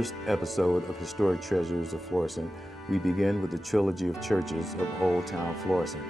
First episode of Historic Treasures of Florissant, we begin with the trilogy of churches of Old Town Florissant,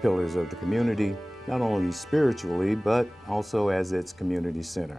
pillars of the community, not only spiritually, but also as its community center.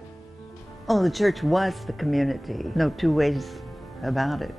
Oh, the church was the community. No two ways about it.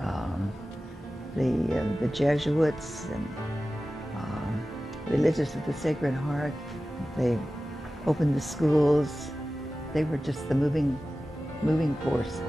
Um, the, uh, the Jesuits and um, religious of the Sacred Heart, they opened the schools. They were just the moving, moving force.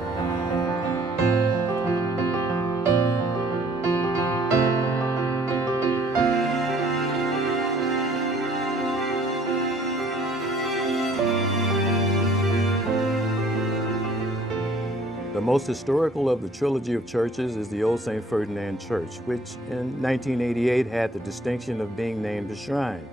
Most historical of the trilogy of churches is the Old St. Ferdinand Church, which in 1988 had the distinction of being named a shrine.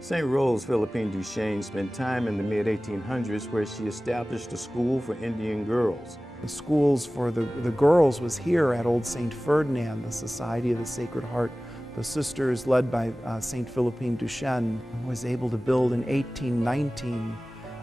St. Rose Philippine Duchesne spent time in the mid 1800s where she established a school for Indian girls. The schools for the, the girls was here at Old St. Ferdinand, the Society of the Sacred Heart. The sisters, led by uh, St. Philippine Duchesne, was able to build in 1819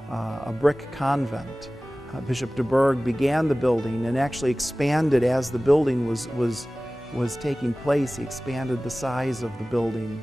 uh, a brick convent. Uh, Bishop Dubourg began the building and actually expanded as the building was, was, was taking place. He expanded the size of the building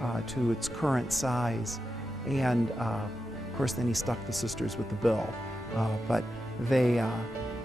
uh, to its current size. And uh, of course, then he stuck the sisters with the bill. Uh, but they, uh,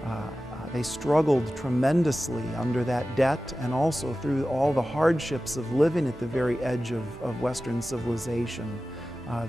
uh, they struggled tremendously under that debt and also through all the hardships of living at the very edge of, of Western civilization.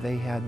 they had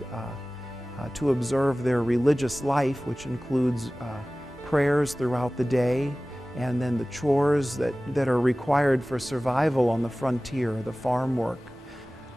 uh, to observe their religious life, which includes uh, prayers throughout the day, and then the chores that, that are required for survival on the frontier, the farm work.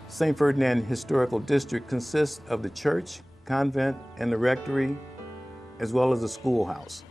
St. Ferdinand Historical District consists of the church, convent, and the rectory, as well as a schoolhouse.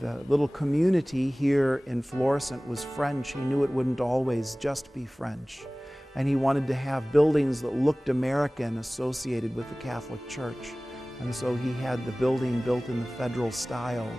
The little community here in Florissant was French. He knew it wouldn't always just be French and he wanted to have buildings that looked American associated with the Catholic Church. And so he had the building built in the federal style.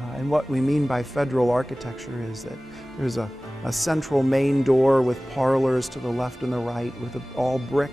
Uh, and what we mean by federal architecture is that there's a, a central main door with parlors to the left and the right, with a, all brick,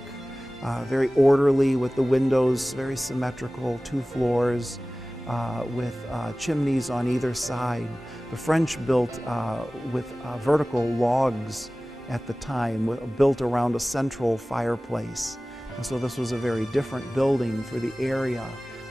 uh, very orderly, with the windows very symmetrical, two floors. Uh, with uh, chimneys on either side. The French built uh, with uh, vertical logs at the time, built around a central fireplace. And so this was a very different building for the area.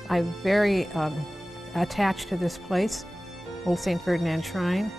I'm very um, attached to this place, Old St. Ferdinand Shrine,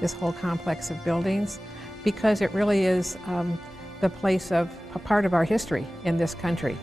this whole complex of buildings, because it really is um, the place of a part of our history in this country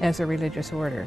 as a religious order.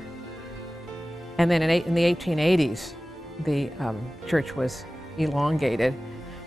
And then in, in the 1880s, the um, church was elongated.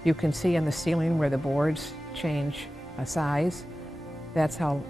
You can see in the ceiling where the boards change a size. That's how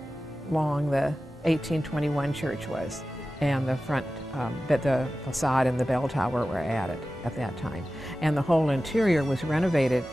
long the 1821 church was. And the front, um, the facade and the bell tower were added at that time. And the whole interior was renovated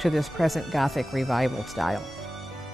to this present Gothic revival style.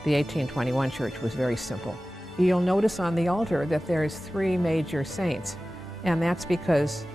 The 1821 church was very simple. You'll notice on the altar that there's three major saints, and that's because,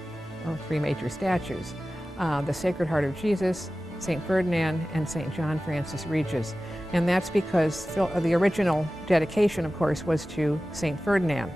well, three major statues. Uh, the Sacred Heart of Jesus, St. Ferdinand and St. John Francis Regis. And that's because the original dedication, of course, was to St. Ferdinand,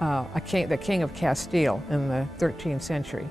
uh, king, the King of Castile in the 13th century.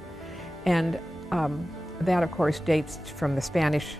And um, that, of course, dates from the Spanish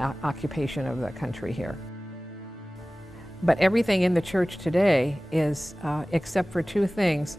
uh, occupation of the country here. But everything in the church today is, uh, except for two things,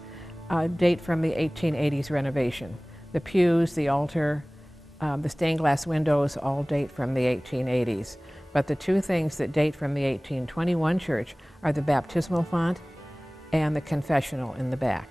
uh, date from the 1880s renovation. The pews, the altar, um, the stained glass windows all date from the 1880s, but the two things that date from the 1821 church are the baptismal font and the confessional in the back.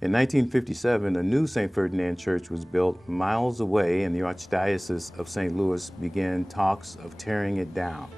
In 1957, a new St. Ferdinand Church was built miles away, and the Archdiocese of St. Louis began talks of tearing it down.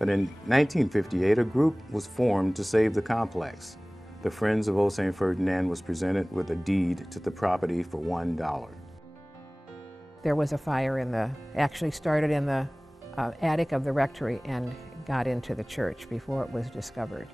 But in 1958, a group was formed to save the complex the Friends of Old St. Ferdinand was presented with a deed to the property for $1. There was a fire in the, actually started in the uh, attic of the rectory and got into the church before it was discovered.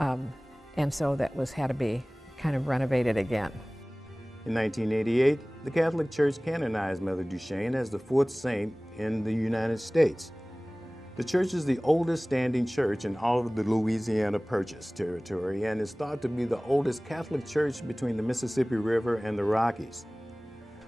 Um, and so that was had to be kind of renovated again. In 1988, the Catholic Church canonized Mother Duchesne as the fourth saint in the United States. The church is the oldest standing church in all of the Louisiana Purchase territory and is thought to be the oldest Catholic church between the Mississippi River and the Rockies.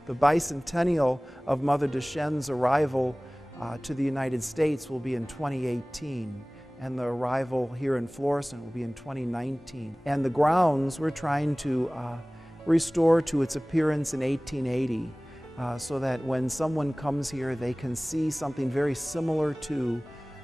The bicentennial of Mother Duchesne's arrival uh, to the United States will be in 2018 and the arrival here in Florissant will be in 2019. And the grounds we're trying to uh, restore to its appearance in 1880 uh, so that when someone comes here, they can see something very similar to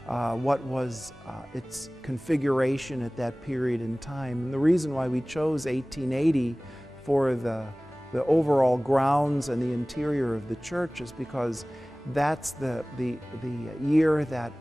uh, what was uh, its configuration at that period in time. And the reason why we chose 1880 for the, the overall grounds and the interior of the church is because that's the, the, the year that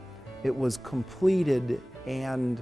it was completed and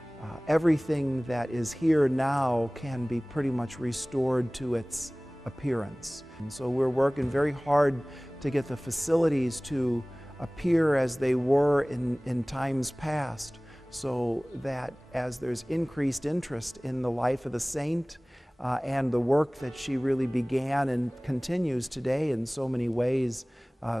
uh, everything that is here now can be pretty much restored to its appearance. And so we're working very hard to get the facilities to appear as they were in, in times past so that as there's increased interest in the life of the saint uh, and the work that she really began and continues today in so many ways uh,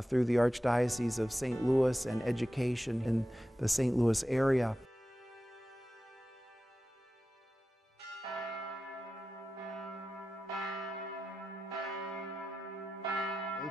through the Archdiocese of St. Louis and education in the St. Louis area.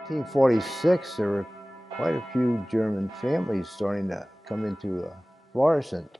1946, there were quite a few German families starting to come into Florissant,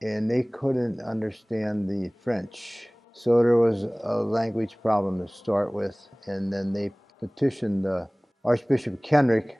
and they couldn't understand the French. So there was a language problem to start with, and then they petitioned Archbishop Kenrick,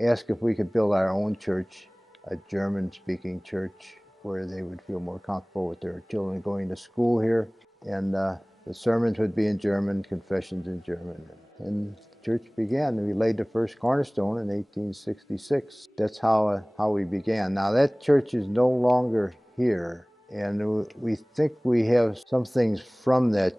asked if we could build our own church, a German-speaking church, where they would feel more comfortable with their children going to school here, and uh, the sermons would be in German, confessions in German, and church began. We laid the first cornerstone in 1866. That's how, uh, how we began. Now that church is no longer here. And we think we have some things from that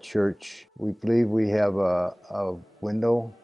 church. We believe we have a, a window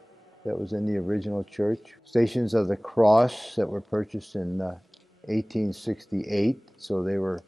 that was in the original church. Stations of the Cross that were purchased in uh, 1868, so they were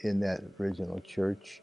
in that original church.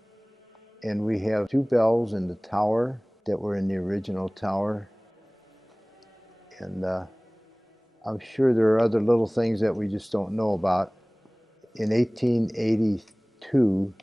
And we have two bells in the tower that were in the original tower. And uh, I'm sure there are other little things that we just don't know about. In 1882,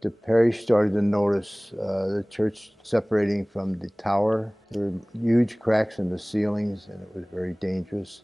the parish started to notice uh, the church separating from the tower. There were huge cracks in the ceilings, and it was very dangerous.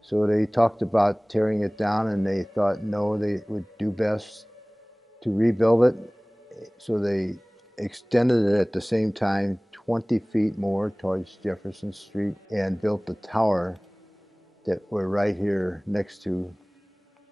So they talked about tearing it down, and they thought no, they would do best to rebuild it. So they extended it at the same time 20 feet more towards Jefferson Street and built the tower that we're right here next to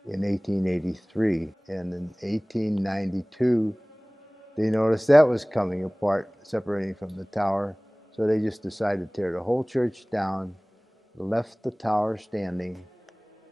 in 1883. And in 1892, they noticed that was coming apart, separating from the tower. So they just decided to tear the whole church down, left the tower standing,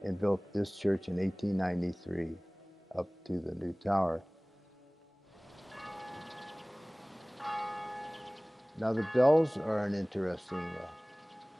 and built this church in 1893 up to the new tower. Now the bells are an interesting uh,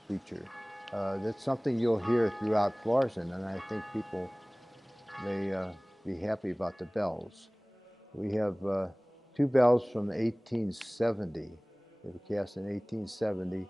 feature. Uh, that's something you'll hear throughout Florissant, and I think people may uh, be happy about the bells. We have uh, two bells from 1870. They were cast in 1870,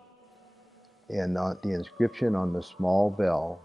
and the inscription on the small bell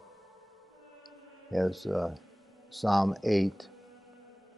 has uh, Psalm 8.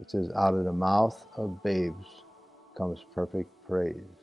It says, "Out of the mouth of babes comes perfect praise."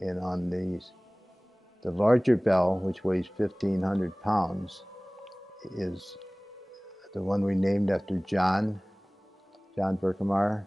And on these, the larger bell, which weighs 1,500 pounds, is the one we named after John, John Berkemeyer.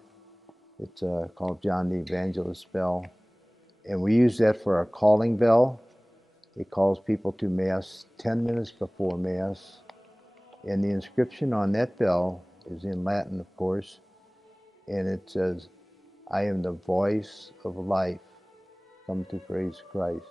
It's uh, called John the Evangelist bell. And we use that for our calling bell. It calls people to Mass 10 minutes before Mass. And the inscription on that bell is in Latin, of course. And it says, I am the voice of life come to praise Christ.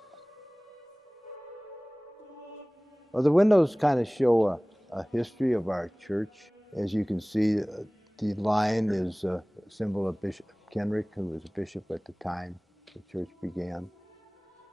Well, the windows kind of show a, a history of our church. As you can see, uh, the lion is a symbol of Bishop Kenrick, who was a bishop at the time the church began.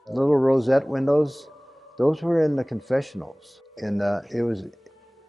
The little rosette windows, those were in the confessionals, and uh, it was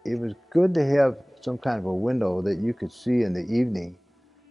it was good to have some kind of a window that you could see in the evening.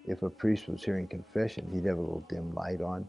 If a priest was hearing confession, he'd have a little dim light on.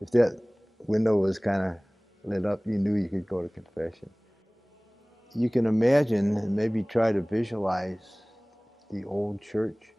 If that window was kind of lit up, you knew you could go to confession. you can imagine and maybe try to visualize the old church.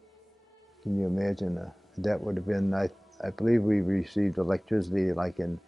Can you imagine uh, that would have been, I, I believe we received electricity like in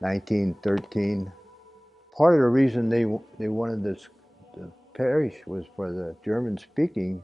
1913. Part of the reason they, they wanted this the parish was for the German speaking,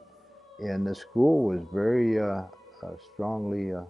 and the school was very uh, uh, strongly uh,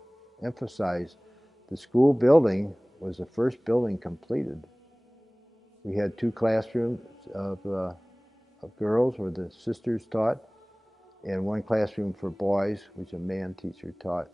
emphasized. The school building was the first building completed. We had two classrooms of, uh, of girls where the sisters taught, and one classroom for boys, which a man teacher taught.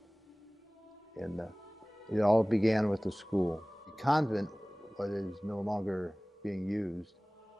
And uh, it all began with the school. The convent, what is no longer being used,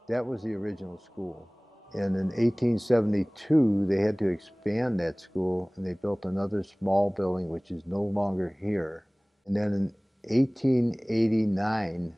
that was the original school. And in 1872, they had to expand that school and they built another small building, which is no longer here. And then in 1889,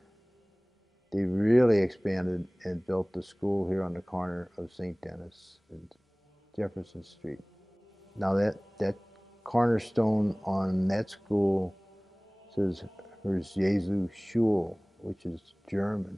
they really expanded and built the school here on the corner of St. Denis and Jefferson Street. Now that, that cornerstone on that school says Herz Jesu Schule, which is German,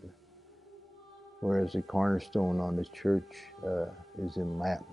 whereas the cornerstone on the church uh, is in Latin.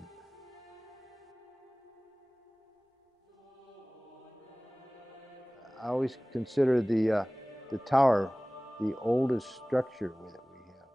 I always consider the, uh, the tower the oldest structure that we have.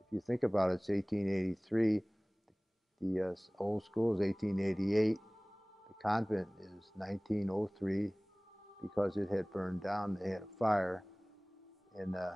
If you think about it, it's 1883. The uh, old school is 1888. The convent is 1903 because it had burned down. They had a fire, and uh,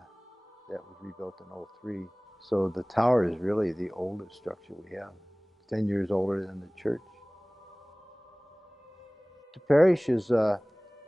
that was rebuilt in 03. So the tower is really the oldest structure we have, 10 years older than the church. The parish is, uh,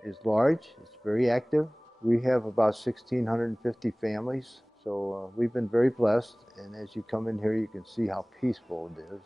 is large, it's very active. We have about 1,650 families, so uh, we've been very blessed. And as you come in here, you can see how peaceful it is.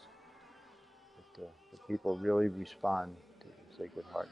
But, uh, the people really respond to Sacred Heart.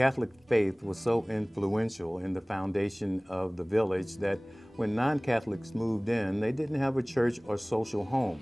Catholic faith was so influential in the foundation of the village that when non-Catholics moved in, they didn't have a church or social home,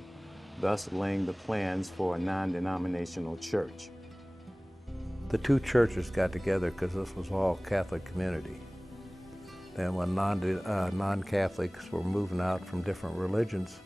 thus laying the plans for a non-denominational church. The two churches got together because this was all Catholic community. And when non, uh, non-Catholics were moving out from different religions,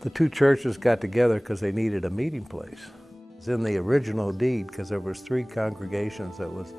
the two churches got together because they needed a meeting place. It's in the original deed because there was three congregations that was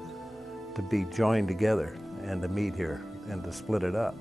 to be joined together and to meet here and to split it up.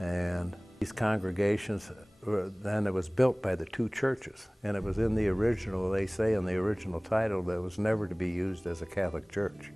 And these congregations, then it was built by the two churches. And it was in the original, they say in the original title, that it was never to be used as a Catholic church.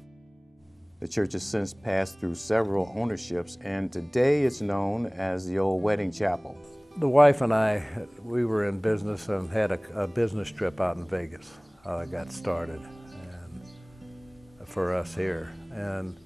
The church has since passed through several ownerships and today it's known as the Old Wedding Chapel. The wife and I, we were in business and had a, a business trip out in Vegas. It got started and for us here. And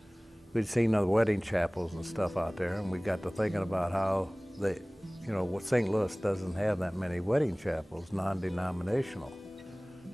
we'd seen the wedding chapels and stuff out there and we got to thinking about how they, you know, St. Louis doesn't have that many wedding chapels, non-denominational.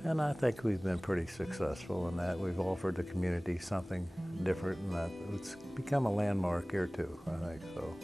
And I think we've been pretty successful in that. We've offered the community something different and that it's become a landmark here too, I think so.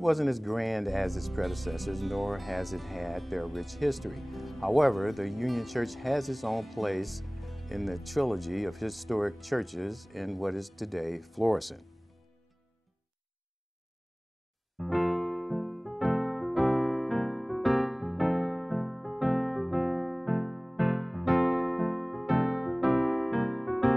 It wasn't as grand as its predecessors, nor has it had their rich history. However, the Union Church has its own place in the trilogy of historic churches in what is today Florissant.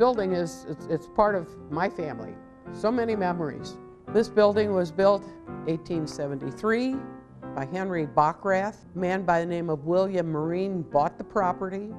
Building is, it's, it's part of my family. So many memories. This building was built 1873 by Henry Bockrath. A man by the name of William Marine bought the property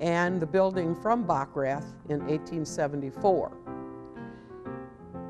and the building from Bockrath in 1874.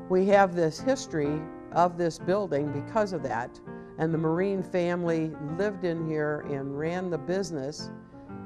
We have this history of this building because of that. And the Marine family lived in here and ran the business.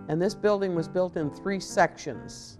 And this building was built in three sections.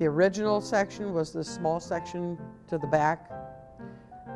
The original section was this small section to the back.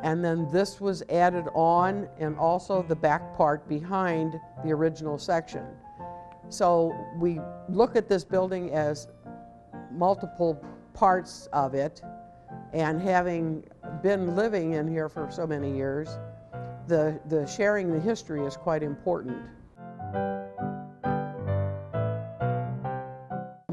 And then this was added on and also the back part behind the original section. So we look at this building as multiple parts of it and having been living in here for so many years, the, the sharing the history is quite important.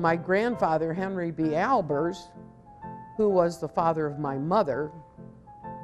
My grandfather, Henry B. Albers, who was the father of my mother,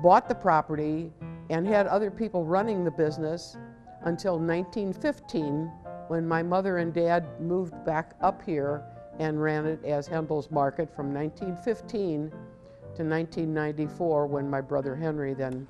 bought the property and had other people running the business until 1915 when my mother and dad moved back up here and ran it as Hendel's Market from 1915 to 1994 when my brother Henry then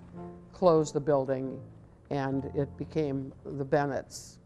closed the building and it became the Bennett's.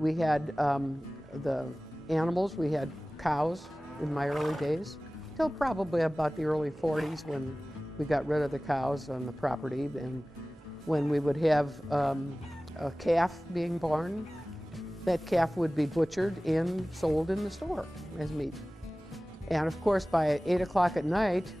We had um, the animals, we had cows in my early days, till probably about the early 40s when we got rid of the cows on the property and when we would have um, a calf being born, that calf would be butchered and sold in the store as meat. And of course, by 8 o'clock at night,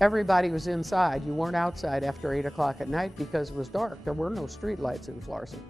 everybody was inside. You weren't outside after 8 o'clock at night because it was dark. There were no street lights in Florissant.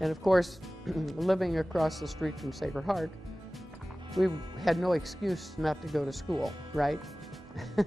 And of course, living across the street from Sacred Heart, we had no excuse not to go to school, right?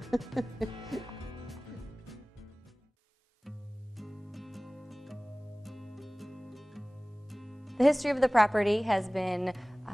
The history of the property has been uh,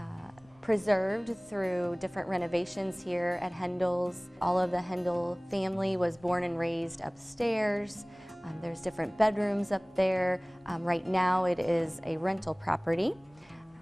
preserved through different renovations here at Hendel's. All of the Hendel family was born and raised upstairs. Um, there's different bedrooms up there. Um, right now it is a rental property,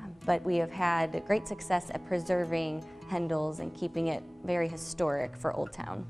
um, but we have had great success at preserving Hendel's and keeping it very historic for Old Town.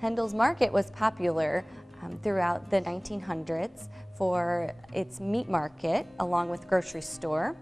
Hendel's Market was popular um, throughout the 1900s for its meat market along with grocery store.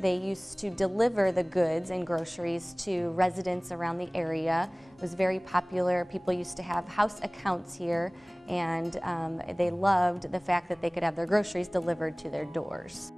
They used to deliver the goods and groceries to residents around the area. It was very popular. People used to have house accounts here and um, they loved the fact that they could have their groceries delivered to their doors.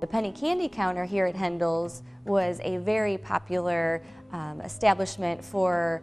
The penny candy counter here at Hendel's was a very popular um, establishment for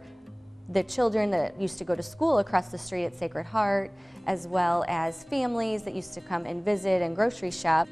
the children that used to go to school across the street at Sacred Heart, as well as families that used to come and visit and grocery shop.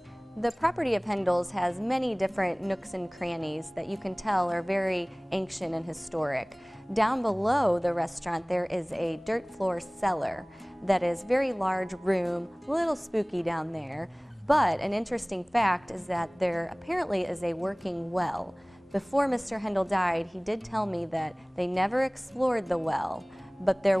The property of Hendel's has many different nooks and crannies that you can tell are very ancient and historic. Down below the restaurant there is a dirt floor cellar that is very large room, a little spooky down there, but an interesting fact is that there apparently is a working well. Before Mr. Hendel died, he did tell me that they never explored the well, but there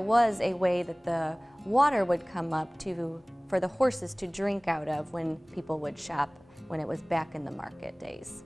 was a way that the water would come up to for the horses to drink out of when people would shop when it was back in the market days.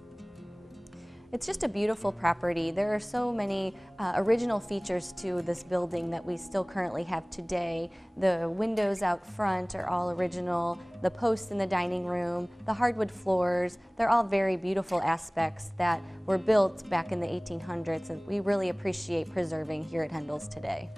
It's just a beautiful property. There are so many uh, original features to this building that we still currently have today. The windows out front are all original, the posts in the dining room, the hardwood floors, they're all very beautiful aspects that were built back in the 1800s and we really appreciate preserving here at Hendel's today.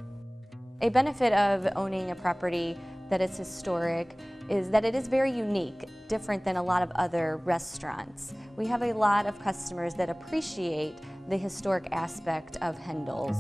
A benefit of owning a property that is historic is that it is very unique, different than a lot of other restaurants. We have a lot of customers that appreciate the historic aspect of Hendel's.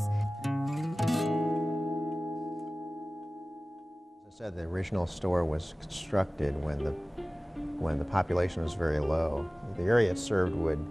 As I said, the original store was constructed when the, when the population was very low. The area it served would,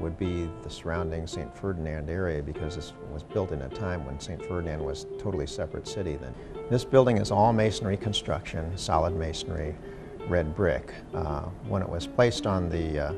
would be the surrounding St. Ferdinand area because this was built in a time when St. Ferdinand was a totally separate city then. This building is all masonry construction, solid masonry, red brick. Uh, when it was placed on the uh,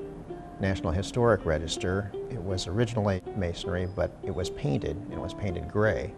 National Historic Register, it was originally masonry, but it was painted, and it was painted gray.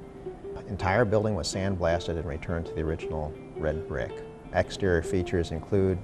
The entire building was sandblasted and returned to the original red brick. Exterior features include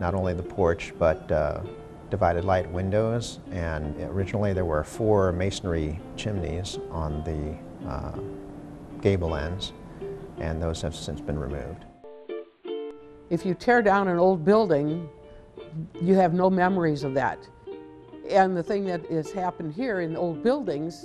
not only the porch, but uh, divided light windows, and originally there were four masonry chimneys on the uh, gable ends and those have since been removed. If you tear down an old building, you have no memories of that. And the thing that has happened here in old buildings,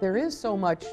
there is so much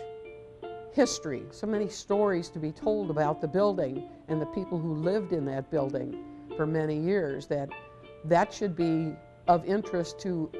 history, so many stories to be told about the building and the people who lived in that building for many years that that should be of interest to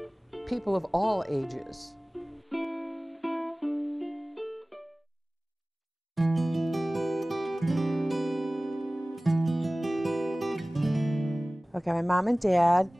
people of all ages. Okay, my mom and dad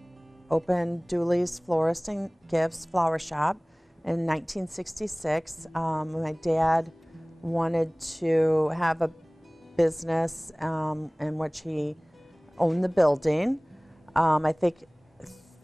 opened Dooley's Florist and Gifts Flower Shop in 1966. Um, my dad wanted to have a business um, in which he owned the building. Um, I think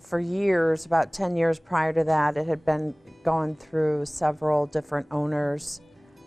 for years, about 10 years prior to that, it had been going through several different owners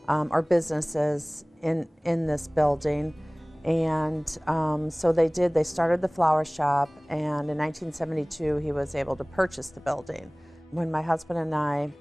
um, or businesses in, in this building. And um, so they did, they started the flower shop, and in 1972, he was able to purchase the building. When my husband and I,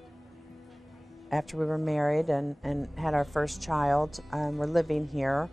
after we were married and, and had our first child, um, were living here,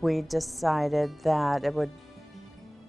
we decided that it would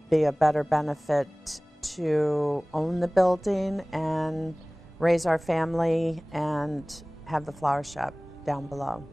be a better benefit to own the building and raise our family and have the flower shop down below.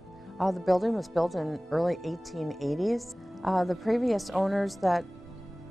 Uh, the building was built in early 1880s. Uh, the previous owners that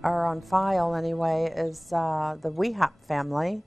are on file anyway is uh, the Wehop family.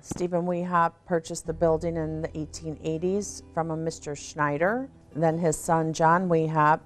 Stephen Wehop purchased the building in the 1880s from a Mr. Schneider. Then his son John Wehop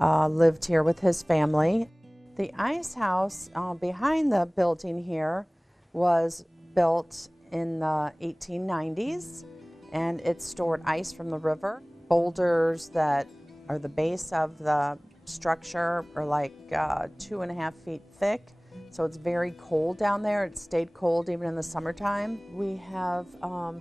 uh, lived here with his family. The ice house uh, behind the building here was built in the 1890s and it stored ice from the river. Boulders that are the base of the structure are like uh, two and a half feet thick. So it's very cold down there. It stayed cold even in the summertime. We have um,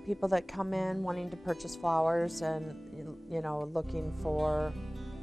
people that come in wanting to purchase flowers and, you know, looking for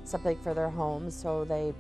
something for their homes. So they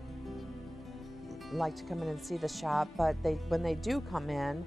like to come in and see the shop. But they, when they do come in,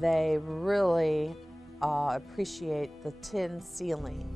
they really uh, appreciate the tin ceiling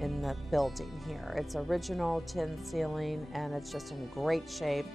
in the building here. It's original tin ceiling and it's just in great shape.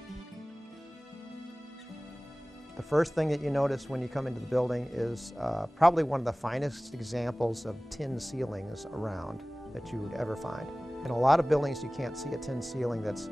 The first thing that you notice when you come into the building is uh, probably one of the finest examples of tin ceilings around that you would ever find. In a lot of buildings you can't see a tin ceiling that's,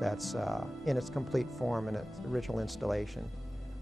that's uh, in its complete form in its original installation.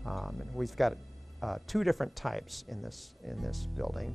Um, and we've got uh, two different types in this, in this building.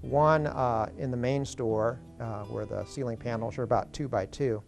One uh, in the main store uh, where the ceiling panels are about two by two.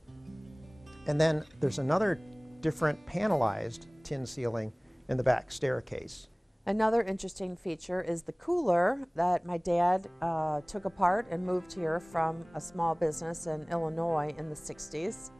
And then there's another different panelized tin ceiling in the back staircase. Another interesting feature is the cooler that my dad uh, took apart and moved here from a small business in Illinois in the 60s.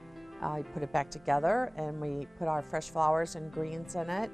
He put it back together and we put our fresh flowers and greens in it.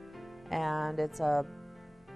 And it's a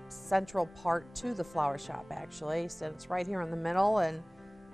central part to the flower shop actually. So it's right here in the middle and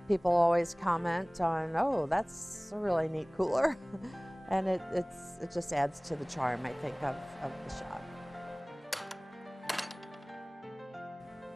people always comment on, oh, that's a really neat cooler. and it, it's, it just adds to the charm, I think, of, of the shop.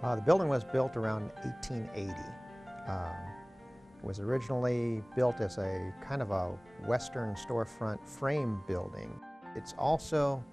Uh, the building was built around 1880. Um, it was originally built as a kind of a western storefront frame building. It's also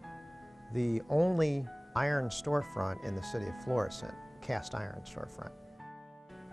the only iron storefront in the city of Florissant, cast iron storefront.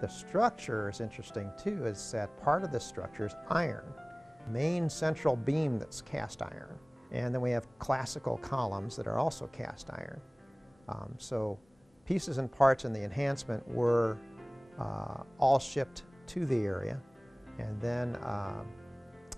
The structure is interesting too, is that part of the structure is iron. Main central beam that's cast iron. And then we have classical columns that are also cast iron. Um, so pieces and parts in the enhancement were uh, all shipped to the area and then uh,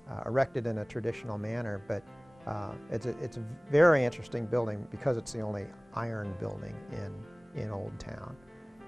uh, erected in a traditional manner. But uh, it's, a, it's a very interesting building because it's the only iron building in, in Old Town.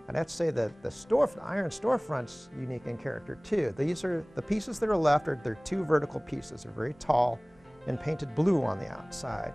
And I'd say that the store, iron storefront's unique in character too. These are, the pieces that are left are, they're two vertical pieces. They're very tall and painted blue on the outside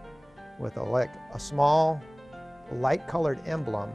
with a, like, a small light colored emblem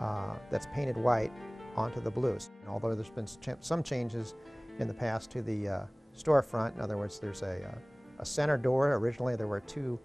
uh, that's painted white onto the blues. And although there's been some changes in the past to the uh, storefront, in other words, there's a, uh, a center door. Originally there were two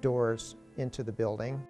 doors into the building.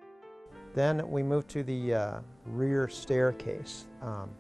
Then we moved to the uh, rear staircase. Um,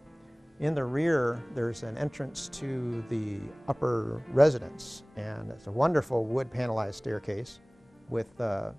in the rear, there's an entrance to the upper residence, and it's a wonderful wood panelized staircase with uh,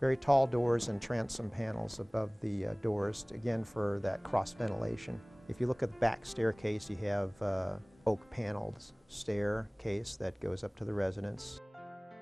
very tall doors and transom panels above the uh, doors, again for that cross ventilation. If you look at the back staircase, you have uh, oak paneled staircase that goes up to the residence.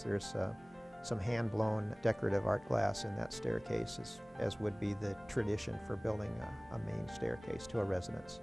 There's uh, some hand-blown decorative art glass in that staircase, as, as would be the tradition for building a, a main staircase to a residence.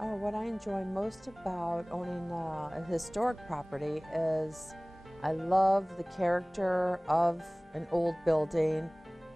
Oh, what I enjoy most about owning uh, a historic property is I love the character of an old building,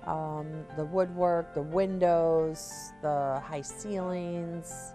um, the woodwork, the windows, the high ceilings,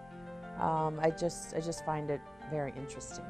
Um, I just I just find it very interesting.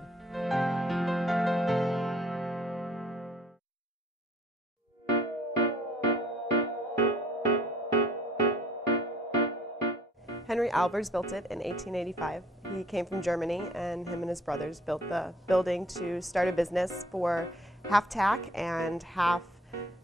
Henry Albers built it in 1885. He came from Germany and him and his brothers built the building to start a business for half tack and half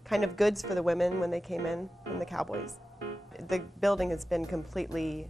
kind of goods for the women when they came in from the cowboys. The building has been completely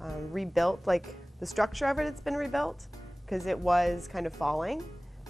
um, rebuilt, like the structure of it has been rebuilt because it was kind of falling.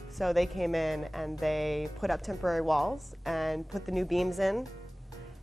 So they came in and they put up temporary walls and put the new beams in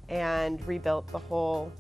and rebuilt the whole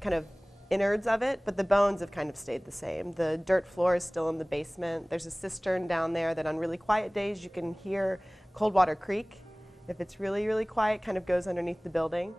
kind of innards of it, but the bones have kind of stayed the same. The dirt floor is still in the basement. There's a cistern down there that on really quiet days you can hear Coldwater Creek. If it's really, really quiet, kind of goes underneath the building.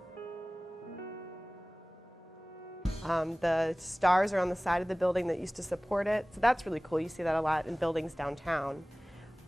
Um, the stars are on the side of the building that used to support it, so that's really cool. You see that a lot in buildings downtown.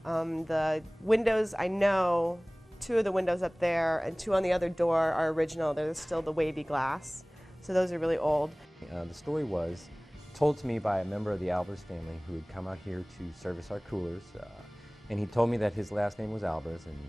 Um, the windows, I know, two of the windows up there and two on the other door are original. They're still the wavy glass, so those are really old. Uh, the story was told to me by a member of the Albers family who had come out here to service our coolers. Uh, and he told me that his last name was Albers. And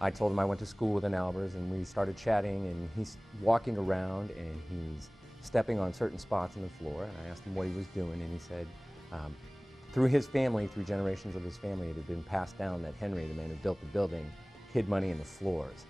I told him I went to school with an Albers. And we started chatting. And he's walking around and he's stepping on certain spots in the floor. And I asked him what he was doing. And he said, um, through his family, through generations of his family, it had been passed down that Henry, the man who built the building, hid money in the floors.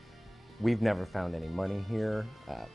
We've never found any money here. Uh,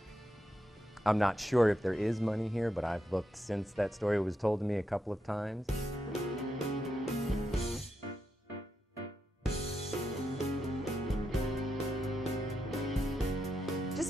I'm not sure if there is money here, but I've looked since that story was told to me a couple of times.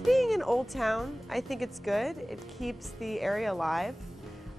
Being in Old Town, I think it's good. It keeps the area alive.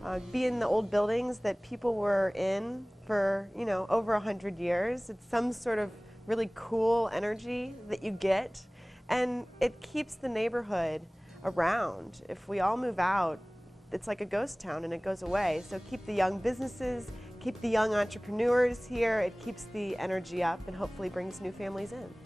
Uh, be in the old buildings that people were in for, you know, over a hundred years. It's some sort of really cool energy that you get, and it keeps the neighborhood around. If we all move out, it's like a ghost town and it goes away. So keep the young businesses, keep the young entrepreneurs here. It keeps the energy up and hopefully brings new families in.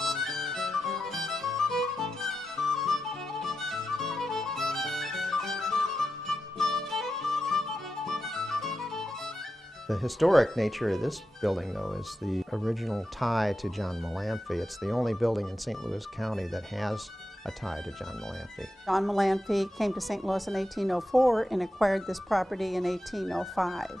Historic nature of this building, though, is the original tie to John Mullanphy. It's the only building in St. Louis County that has a tie to John Mullanphy. John Mullanphy came to St. Louis in 1804 and acquired this property in 1805. It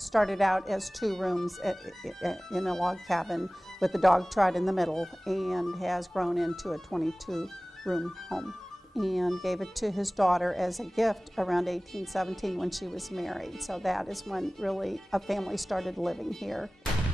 started out as two rooms at, at, in a log cabin with a dog trot in the middle and has grown into a 22 room home and gave it to his daughter as a gift around 1817 when she was married. So that is when really a family started living here.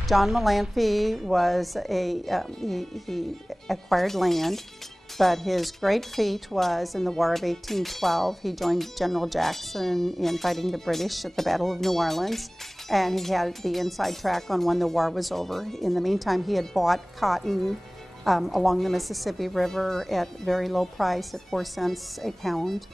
John Mullanphy was a, um, he, he acquired land, but his great feat was in the War of 1812. He joined General Jackson in fighting the British at the Battle of New Orleans, and he had the inside track on when the war was over. In the meantime, he had bought cotton um, along the Mississippi River at very low price at four cents a pound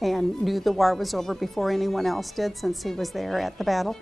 and knew the war was over before anyone else did since he was there at the battle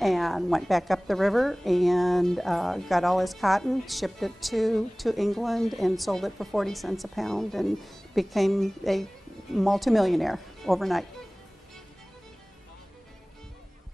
and went back up the river and uh, got all his cotton, shipped it to, to England and sold it for 40 cents a pound and became a multimillionaire overnight.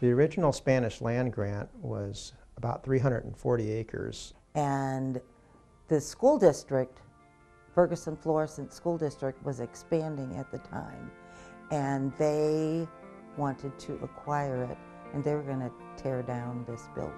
The original Spanish land grant was about 340 acres. And the school district, Ferguson Florissant School District, was expanding at the time, and they wanted to acquire it, and they were going to tear down this building.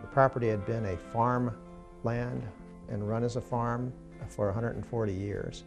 The property had been a farm land and run as a farm for 140 years,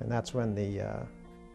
and that's when the uh,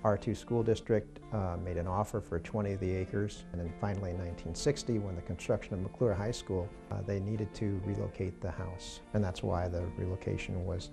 R2 School District uh, made an offer for 20 of the acres. And then finally in 1960, when the construction of McCluer High School, uh, they needed to relocate the house. And that's why the relocation was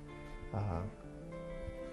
uh,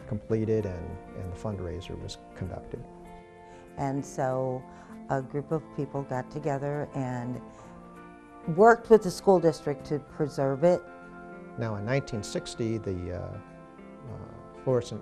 completed and, and the fundraiser was conducted. And so a group of people got together and worked with the school district to preserve it. Now in 1960, the uh, uh, Florissant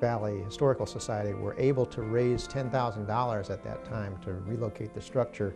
Valley Historical Society were able to raise $10,000 at that time to relocate the structure.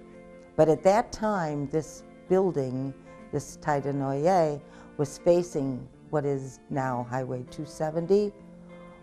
But at that time, this building, this Taille de Noyer, was facing what is now Highway 270,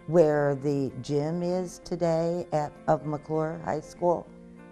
where the gym is today at, of McCluer High School.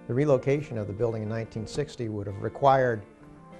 The relocation of the building in 1960 would have required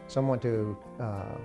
someone to uh,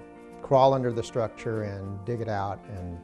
crawl under the structure and dig it out and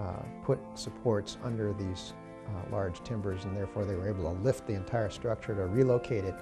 uh, put supports under these uh, large timbers and therefore they were able to lift the entire structure to relocate it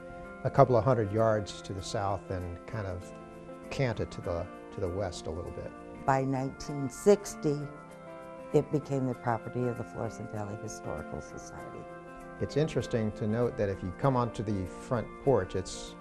a couple of hundred yards to the south and kind of cant it to the, to the west a little bit. By 1960, it became the property of the Florissant Valley Historical Society. It's interesting to note that if you come onto the front porch, it's,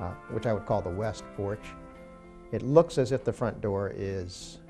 uh, which I would call the west porch, it looks as if the front door is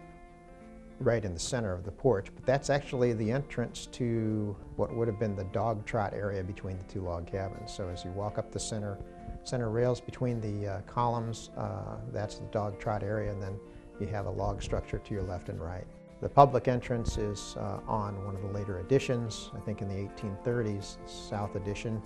right in the center of the porch, but that's actually the entrance to what would have been the dog trot area between the two log cabins. So as you walk up the center, center rails between the uh, columns, uh, that's the dog trot area, and then you have a log structure to your left and right. The public entrance is uh, on one of the later additions, I think in the 1830s, south addition,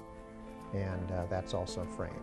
and uh, that's also framed.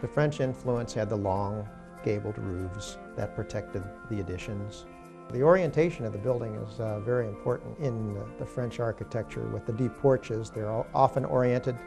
The French influence had the long gabled roofs that protected the additions. The orientation of the building is uh, very important in the French architecture with the deep porches. They're often oriented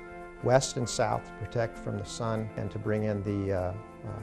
west and south to protect from the sun and to bring in the uh, uh,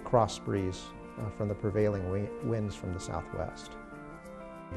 cross breeze uh, from the prevailing winds from the southwest.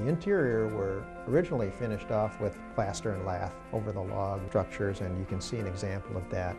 The interior were originally finished off with plaster and lath over the log structures and you can see an example of that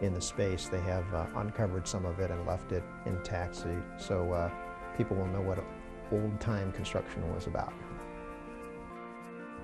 in the space. They have uh, uncovered some of it and left it intact so, uh, people will know what old-time construction was about.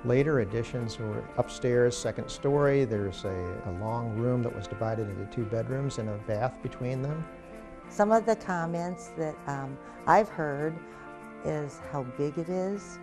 Later additions were upstairs, second story. There's a, a, long room that was divided into two bedrooms and a bath between them. Some of the comments that um, I've heard is how big it is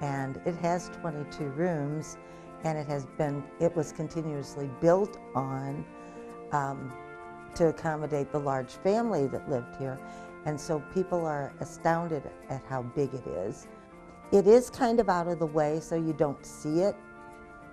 and it has 22 rooms and it has been, it was continuously built on um, to accommodate the large family that lived here. And so people are astounded at how big it is. It is kind of out of the way, so you don't see it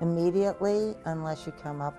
immediately unless you come up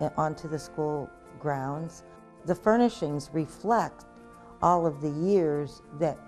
eh, onto the school grounds. The furnishings reflect all of the years that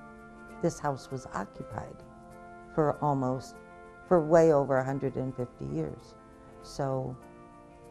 this house was occupied for almost, for way over 150 years. So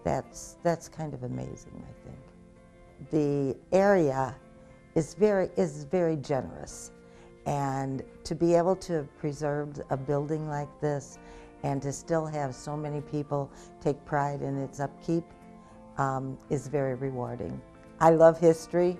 that's, that's kind of amazing, I think. The area is very, is very generous. And to be able to preserve a building like this and to still have so many people take pride in its upkeep um, is very rewarding. I love history,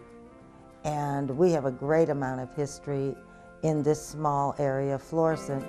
and we have a great amount of history in this small area of Florissant.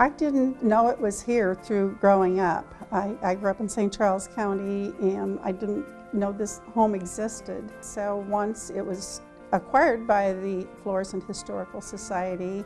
I didn't know it was here through growing up. I, I grew up in St. Charles County, and I didn't know this home existed. So once it was acquired by the Florissant Historical Society,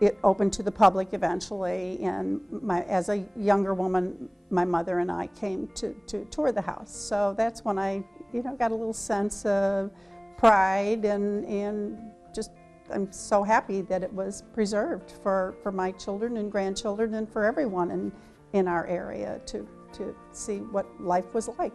it opened to the public eventually, and my, as a younger woman, my mother and I came to, to tour the house. So that's when I, you know, got a little sense of pride and, and just I'm so happy that it was preserved for, for my children and grandchildren and for everyone in, in our area to, to see what life was like.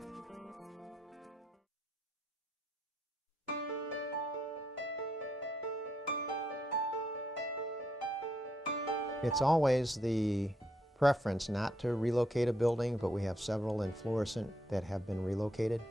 It's always the preference not to relocate a building, but we have several in Florissant that have been relocated.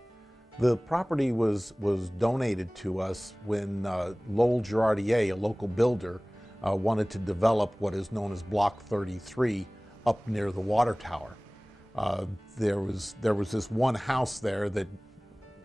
The property was, was donated to us when uh, Lowell Girardier, a local builder, uh, wanted to develop what is known as Block 33 up near the water tower. Uh, there, was, there was this one house there that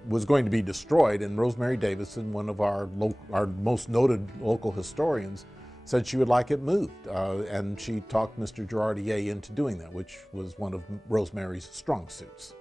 was going to be destroyed, and Rosemary Davison, one of our, our most noted local historians, said she would like it moved. Uh, and she talked Mr. Girardier into doing that, which was one of Rosemary's strong suits.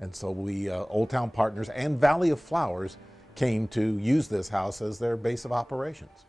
And so we, uh, Old Town Partners and Valley of Flowers, came to use this house as their base of operations.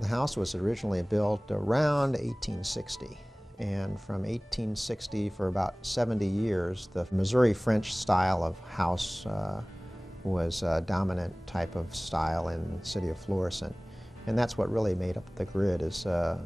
The house was originally built around 1860. And from 1860 for about 70 years, the Missouri French style of house uh, was a dominant type of style in the city of Florissant. And that's what really made up the grid is uh,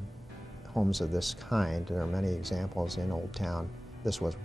homes of this kind. There are many examples in Old Town. This was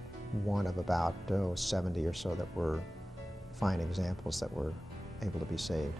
one of about oh, 70 or so that were fine examples that were able to be saved.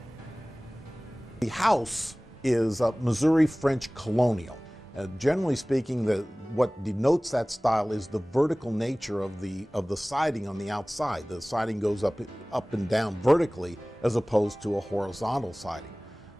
The house is a Missouri French colonial. Uh, generally speaking, the, what denotes that style is the vertical nature of the of the siding on the outside. The siding goes up up and down vertically as opposed to a horizontal siding.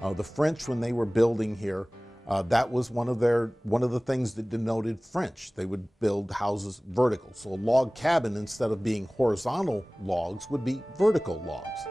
Uh, the French, when they were building here, uh, that was one of their one of the things that denoted French. They would build houses vertical. So a log cabin, instead of being horizontal logs, would be vertical logs.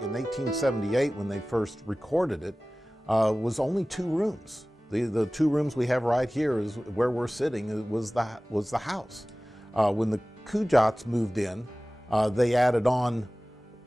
In 1878, when they first recorded it, uh, was only two rooms. The, the two rooms we have right here is where we're sitting it was the, was the house. Uh, when the Kujats moved in, uh, they added on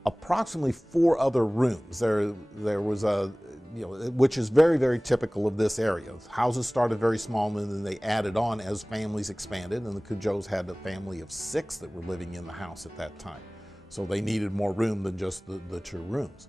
approximately four other rooms. There, there was a, you know, which is very, very typical of this area. Houses started very small and then they added on as families expanded and the Cujos had a family of six that were living in the house at that time. So they needed more room than just the, the two rooms.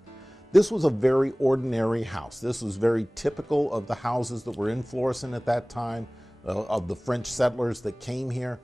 This was a very ordinary house. This was very typical of the houses that were in Florissant at that time, uh, of the French settlers that came here.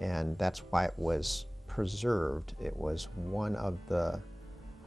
And that's why it was preserved. It was one of the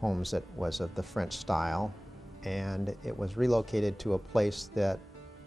homes that was of the French style, and it was relocated to a place that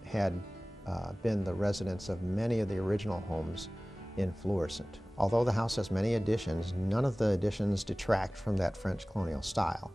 had uh, been the residence of many of the original homes in Florissant. Although the house has many additions, none of the additions detract from that French colonial style.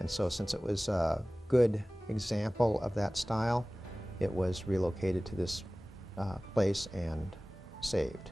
And so since it was a good example of that style, it was relocated to this uh, place and saved.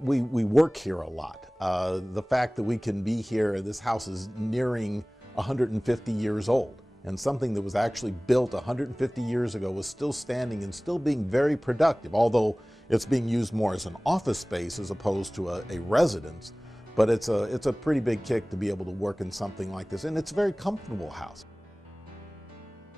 we, we work here a lot. Uh, the fact that we can be here, this house is nearing 150 years old. And something that was actually built 150 years ago was still standing and still being very productive, although it's being used more as an office space as opposed to a, a residence. But it's a, it's a pretty big kick to be able to work in something like this. And it's a very comfortable house.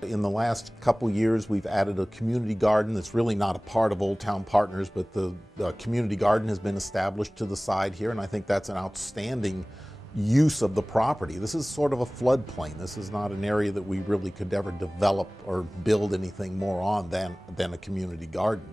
In the last couple years, we've added a community garden that's really not a part of Old Town Partners, but the, the, community garden has been established to the side here, and I think that's an outstanding use of the property. This is sort of a floodplain. This is not an area that we really could ever develop or build anything more on than, than a community garden.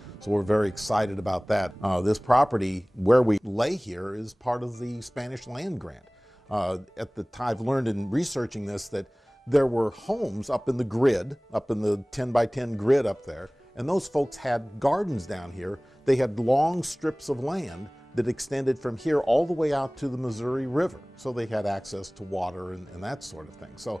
So we're very excited about that. Uh, this property, where we lay here, is part of the Spanish land grant. Uh, at the time, I've learned in researching this that there were homes up in the grid, up in the 10 by 10 grid up there, and those folks had gardens down here. They had long strips of land that extended from here all the way out to the Missouri River. So they had access to water and, and that sort of thing. So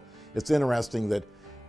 it's interesting that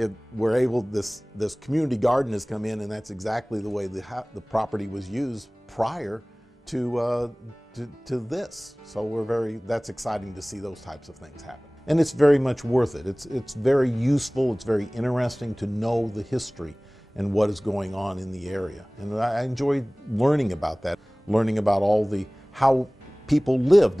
it, we're able, this, this community garden has come in and that's exactly the way the, the property was used prior to, uh, to, to this. So we're very, that's exciting to see those types of things happen and it's very much worth it. It's, it's very useful, it's very interesting to know the history and what is going on in the area. And I enjoy learning about that, learning about all the, how people lived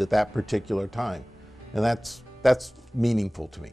at that particular time. And that's, that's meaningful to me.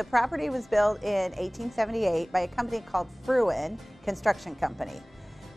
The property was built in 1878 by a company called Fruin Construction Company.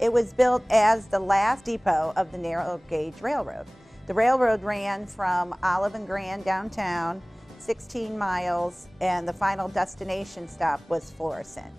It was built as the last depot of the narrow gauge railroad. The railroad ran from Olive and Grand downtown, 16 miles, and the final destination stop was Florissant.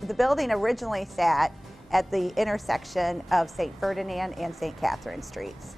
The building originally sat at the intersection of St. Ferdinand and St. Catherine Streets.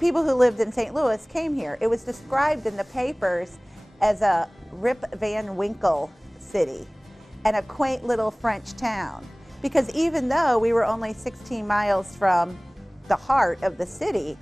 People who lived in St. Louis came here. It was described in the papers as a Rip Van Winkle city and a quaint little French town. Because even though we were only 16 miles from the heart of the city,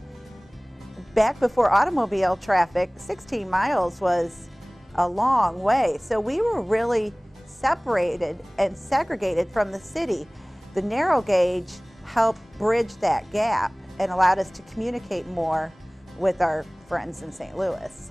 back before automobile traffic, 16 miles was a long way. So we were really separated and segregated from the city. The narrow gauge helped bridge that gap and allowed us to communicate more with our friends in St. Louis.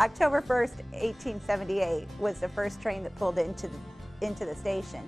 October 1st, 1878 was the first train that pulled into the, into the station.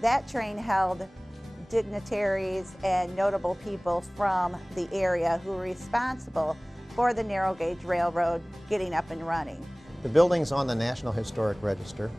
That train held dignitaries and notable people from the area who were responsible for the narrow gauge railroad getting up and running. The building's on the National Historic Register,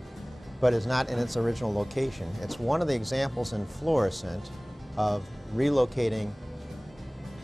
but is not in its original location. It's one of the examples in Florissant of relocating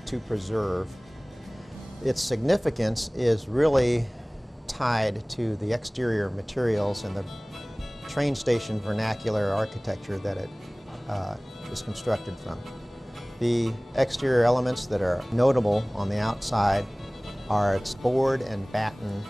to preserve. Its significance is really tied to the exterior materials and the train station vernacular architecture that it uh, is constructed from. The exterior elements that are notable on the outside are its board and batten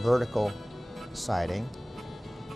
vertical siding.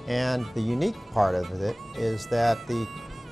And the unique part of it is that the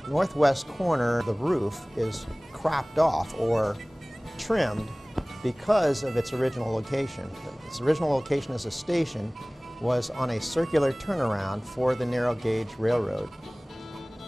northwest corner of the roof is cropped off or trimmed because of its original location. Its original location as a station was on a circular turnaround for the narrow gauge railroad.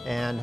And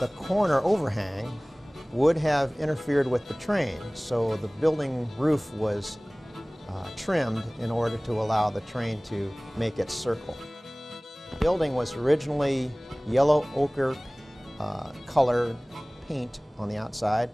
the corner overhang would have interfered with the train, so the building roof was uh, trimmed in order to allow the train to make its circle. The building was originally yellow ochre uh, color paint on the outside,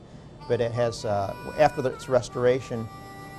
but it has, uh, after its restoration,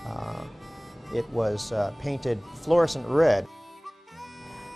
uh, it was uh, painted fluorescent red.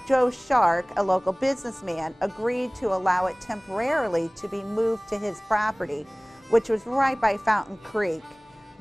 Joe Shark, a local businessman, agreed to allow it temporarily to be moved to his property, which was right by Fountain Creek,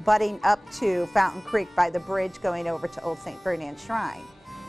butting up to Fountain Creek by the bridge going over to Old St. Ferdinand Shrine.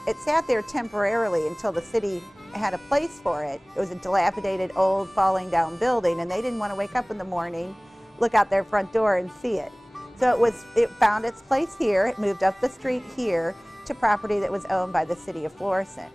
It sat there temporarily until the city had a place for it. It was a dilapidated, old, falling down building, and they didn't want to wake up in the morning, look out their front door and see it. So it was it found its place here. It moved up the street here to property that was owned by the city of Florissant.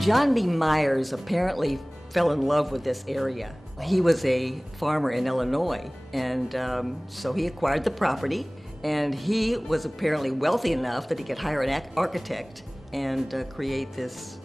John B. Myers apparently fell in love with this area. He was a farmer in Illinois, and um, so he acquired the property. And he was apparently wealthy enough that he could hire an architect and uh, create this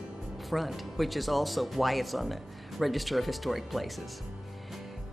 front, which is also why it's on the Register of Historic Places.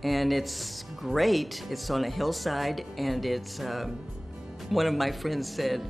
And it's great. It's on a hillside, and it's, um, one of my friends said,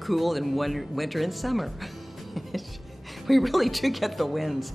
cool in winter and summer. we really do get the winds.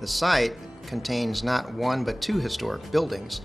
The site contains not one but two historic buildings.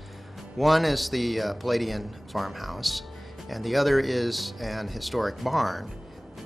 One is the uh, Palladian farmhouse, and the other is an historic barn.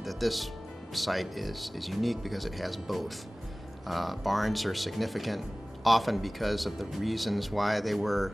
That this site is, is unique because it has both. Uh, barns are significant often because of the reasons why they were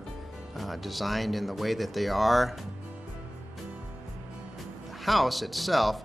uh, designed in the way that they are. The house itself,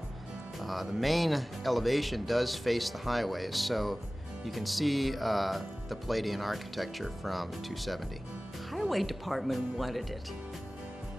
uh, the main elevation does face the highways, so you can see uh, the Palladian architecture from 270. Highway Department wanted it,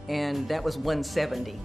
and that was 170.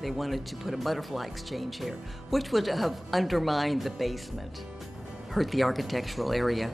They wanted to put a butterfly exchange here, which would have undermined the basement, hurt the architectural area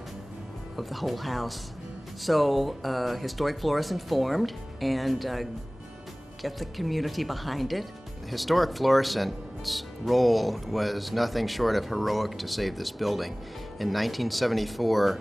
of the whole house. So uh, Historic Florissant informed and uh, get the community behind it. Historic Florissant's role was nothing short of heroic to save this building. In 1974,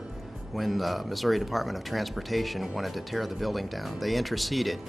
when the Missouri Department of Transportation wanted to tear the building down, they interceded.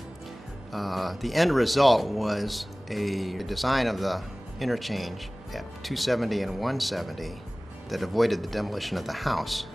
Uh, the end result was a design of the interchange at 270 and 170 that avoided the demolition of the house.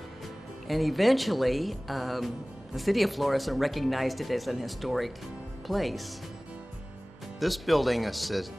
And eventually, um, the city of Florissant recognized it as an historic place. This building is,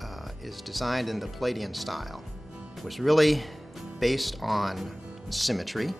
uh, is designed in the Palladian style. It was really based on symmetry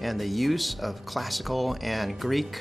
and the use of classical and Greek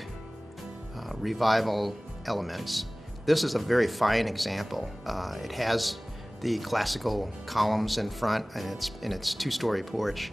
uh, revival elements. This is a very fine example. Uh, it has the classical columns in front and its, in its two-story porch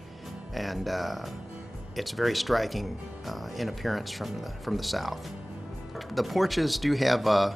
and uh, it's very striking uh, in appearance from the, from the south. The porches do have uh,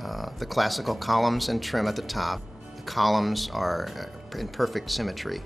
uh, the classical columns and trim at the top. The columns are in perfect symmetry.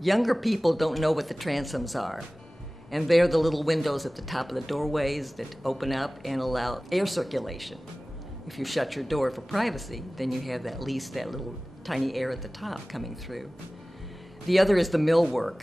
Younger people don't know what the transoms are. And they're the little windows at the top of the doorways that open up and allow air circulation. If you shut your door for privacy, then you have at least that little tiny air at the top coming through. The other is the millwork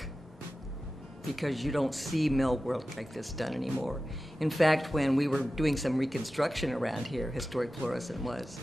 because you don't see mill work like this done anymore. In fact, when we were doing some reconstruction around here, Historic Florissant was,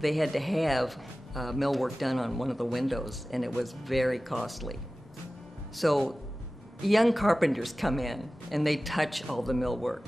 they had to have uh, mill work done on one of the windows, and it was very costly. So young carpenters come in, and they touch all the millwork,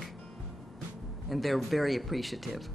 and they're very appreciative.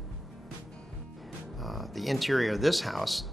Uh, the interior of this house,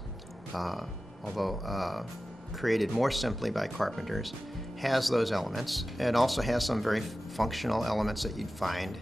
uh, although uh, created more simply by carpenters, has those elements. It also has some very functional elements that you'd find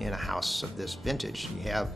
in a house of this vintage. You have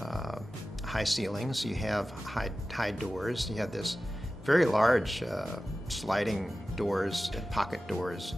uh, high ceilings, you have high, high doors, you have this very large uh, sliding doors and pocket doors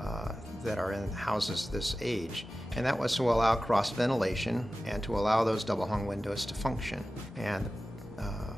uh, that are in houses this age. And that was to allow cross ventilation and to allow those double hung windows to function. And uh,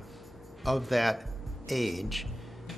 of that age,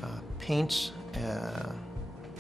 uh, paints uh,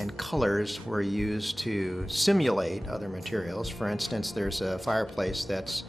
and colors were used to simulate other materials. For instance, there's a fireplace that's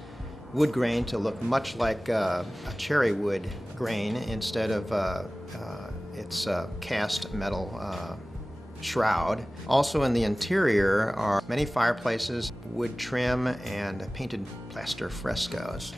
wood grain to look much like uh, a cherry wood grain instead of uh, uh, its uh, cast metal uh, shroud. Also in the interior are many fireplaces, wood trim, and painted plaster frescoes.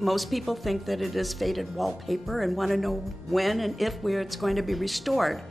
Most people think that it is faded wallpaper and want to know when and if where it's going to be restored.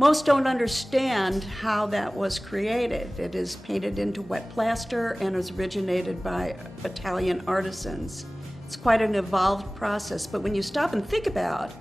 Most don't understand how that was created. It is painted into wet plaster and is originated by Italian artisans. It's quite an evolved process, but when you stop and think about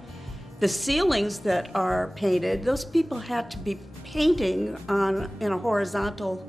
the ceilings that are painted, those people had to be painting on in a horizontal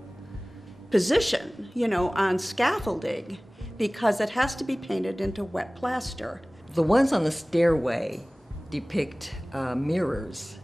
position, you know, on scaffolding, because it has to be painted into wet plaster. The ones on the stairway depict uh, mirrors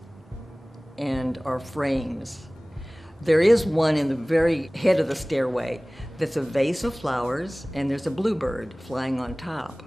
and are frames. There is one in the very head of the stairway that's a vase of flowers, and there's a bluebird flying on top.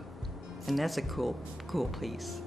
And that's a cool, cool piece.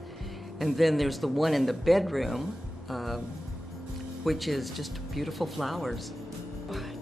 And then there's the one in the bedroom, um, which is just beautiful flowers.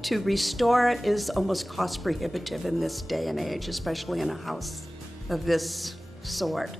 To restore it is almost cost prohibitive in this day and age, especially in a house of this sort.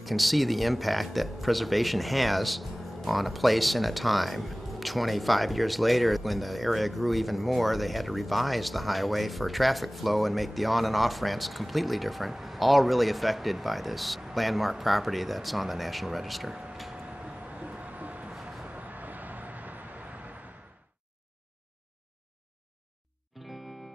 You can see the impact that preservation has on a place and a time. 25 years later, when the area grew even more, they had to revise the highway for traffic flow and make the on and off ramps completely different, all really affected by this landmark property that's on the National Register.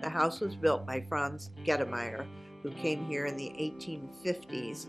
The house was built by Franz Gettemeyer, who came here in the 1850s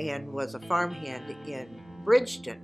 and was a farmhand in Bridgeton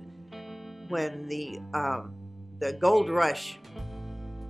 when the um, the gold rush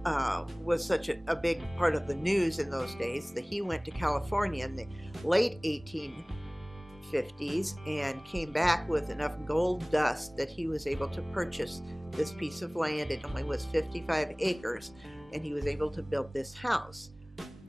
uh, was such a, a, big part of the news in those days that he went to California in the late 1850s and came back with enough gold dust that he was able to purchase this piece of land. It only was 55 acres, and he was able to build this house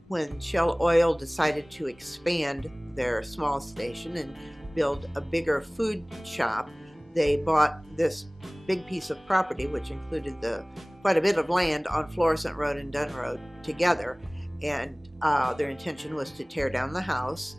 when Shell Oil decided to expand their small station and build a bigger food shop, they bought this big piece of property, which included the quite a bit of land on Florissant Road and Dunn Road together. And uh, their intention was to tear down the house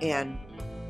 and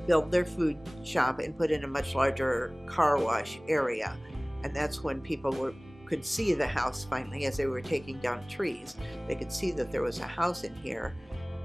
build their food shop and put in a much larger car wash area. And that's when people were could see the house finally as they were taking down trees. They could see that there was a house in here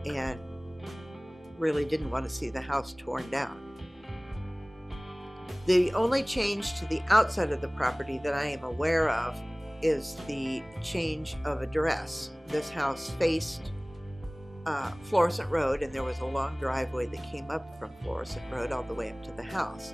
and really didn't want to see the house torn down. The only change to the outside of the property that I am aware of is the change of address. This house faced uh, Florissant Road, and there was a long driveway that came up from Florissant Road all the way up to the house.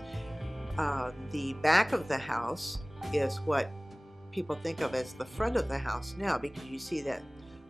Uh, the back of the house is what people think of as the front of the house now because you see that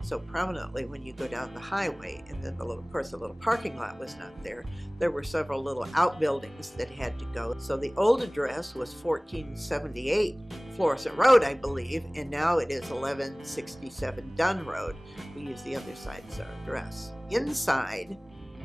so prominently when you go down the highway. And then, the little, of course, the little parking lot was not there. There were several little outbuildings that had to go. So the old address was 1478 Florissant Road, I believe, and now it is 1167 Dunn Road. We use the other side as our address. Inside,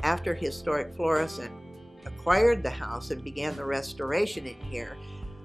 after Historic Florissant acquired the house and began the restoration in here,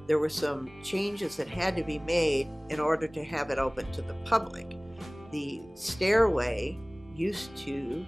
there were some changes that had to be made in order to have it open to the public. The stairway used to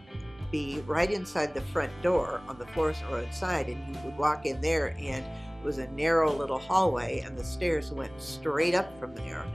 be right inside the front door on the Florissant Road side, and you would walk in there, and it was a narrow little hallway, and the stairs went straight up from there,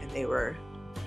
and they were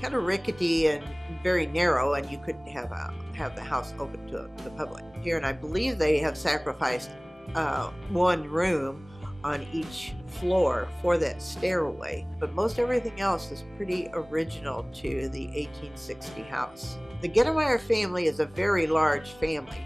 kind of rickety and very narrow, and you couldn't have a, have the house open to the public here. And I believe they have sacrificed uh, one room on each floor for that stairway, but most everything else is pretty original to the 1860 house. The Gettemeyer family is a very large family.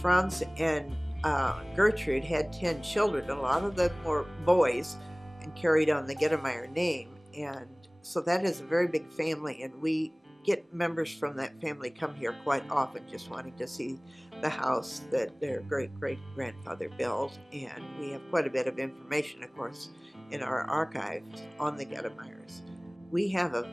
Franz and uh, Gertrude had 10 children. A lot of them were boys and carried on the Gettemeyer name. And so that is a very big family. And we get members from that family come here quite often just wanting to see the house that their great great grandfather built. And we have quite a bit of information, of course, in our archives on the Gettemeyers. We have a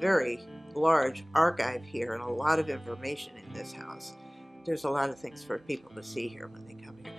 very large archive here and a lot of information in this house. There's a lot of things for people to see here when they come here.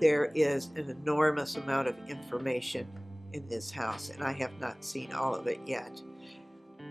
There is an enormous amount of information in this house, and I have not seen all of it yet.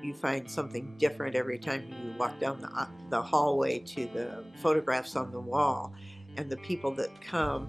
You find something different every time you walk down the, the hallway to the photographs on the wall, and the people that come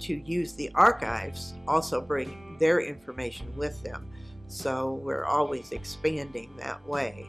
to use the archives also bring their information with them. So we're always expanding that way.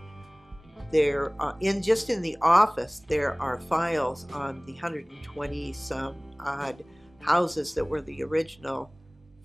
There, uh, in just in the office, there are files on the 120 some odd houses that were the original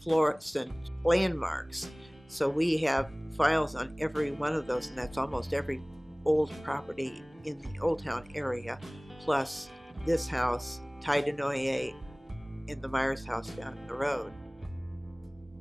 Florissant landmarks. So we have files on every one of those, and that's almost every old property in the Old Town area, plus this house, Taille de Noyer, and the Myers house down the road.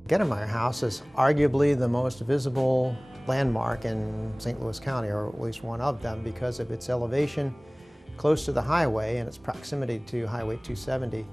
Gettemeyer House is arguably the most visible landmark in St. Louis County, or at least one of them, because of its elevation close to the highway and its proximity to Highway 270.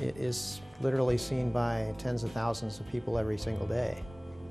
It is literally seen by tens of thousands of people every single day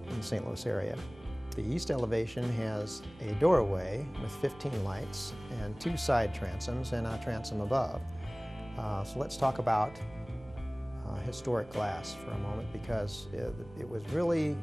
in the St. Louis area. The east elevation has a doorway with 15 lights and two side transoms and a transom above. Uh, so let's talk about uh, historic glass for a moment because it, it, was really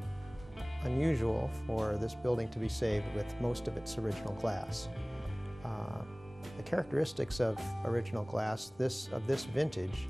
unusual for this building to be saved with most of its original glass. Uh, the characteristics of original glass this, of this vintage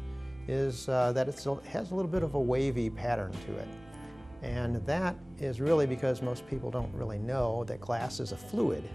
is uh, that it has a little bit of a wavy pattern to it. And that is really because most people don't really know that glass is a fluid.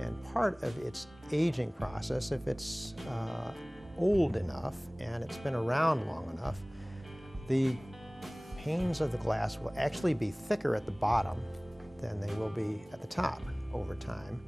And part of its aging process, if it's uh, old enough and it's been around long enough, the panes of the glass will actually be thicker at the bottom than they will be at the top over time.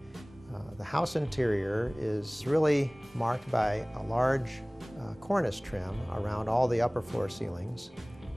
Uh, the house interior is really marked by a large uh, cornice trim around all the upper floor ceilings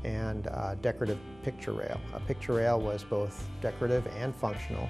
and decorative picture rail. A picture rail was both decorative and functional.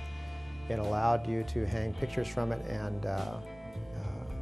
It allowed you to hang pictures from it and uh, uh,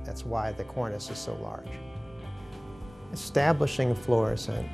that's why the cornice is so large. Establishing Florissant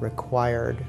required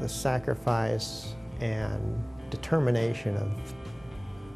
the sacrifice and determination of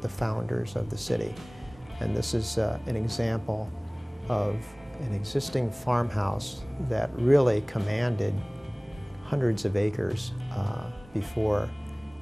the founders of the city. And this is uh, an example of an existing farmhouse that really commanded hundreds of acres uh, before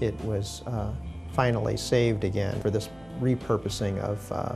it was uh, finally saved again for this repurposing of uh,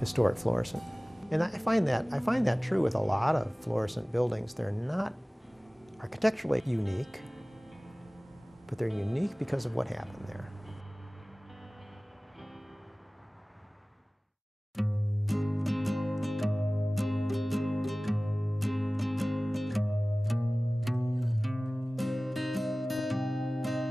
historic Florissant. And I find that I find that true with a lot of Florissant buildings. They're not architecturally unique, but they're unique because of what happened there.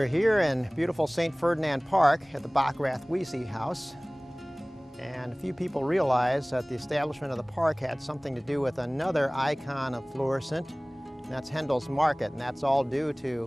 We're here in beautiful St. Ferdinand Park at the Bockrath Wiese House. And a few people realize that the establishment of the park had something to do with another icon of Florissant, and that's Hendel's Market. And that's all due to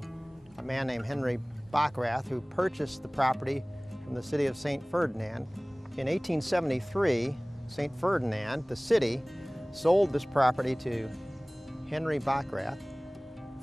a man named Henry Bockrath who purchased the property from the city of St. Ferdinand. In 1873, St. Ferdinand, the city, sold this property to Henry Bockrath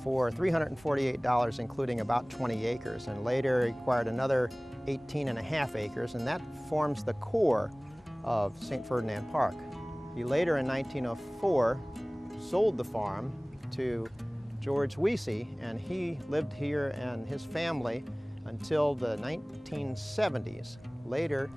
for $348, including about 20 acres, and later acquired another 18 and a half acres, and that forms the core of St. Ferdinand Park. He later, in 1904, sold the farm to George Wiese, and he lived here and his family until the 1970s. Later,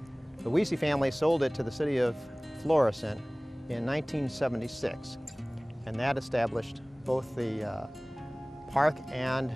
the Wiese family sold it to the city of Florissant in 1976, and that established both the uh, park and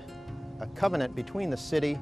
a covenant between the city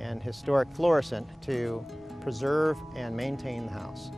and historic Florissant to preserve and maintain the house.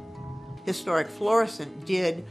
Historic Florissant did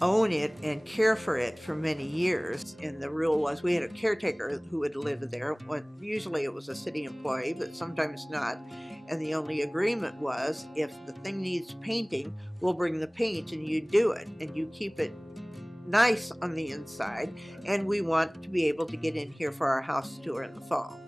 own it and care for it for many years. And the rule was we had a caretaker who would live there. Usually it was a city employee, but sometimes not. And the only agreement was if the thing needs painting, we'll bring the paint and you do it and you keep it nice on the inside. And we want to be able to get in here for our house tour in the fall.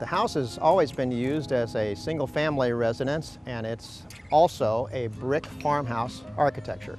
The house has always been used as a single family residence and it's also a brick farmhouse architecture.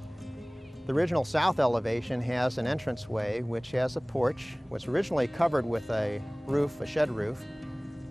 The original south elevation has an entranceway which has a porch, was originally covered with a roof, a shed roof,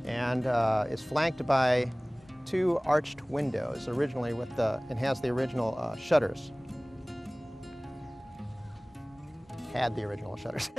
and uh, is flanked by two arched windows, originally with the, and has the original uh, shutters. Had the original shutters.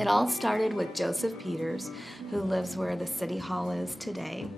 It all started with Joseph Peters, who lives where the City Hall is today.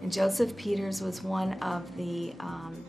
And Joseph Peters was one of the um,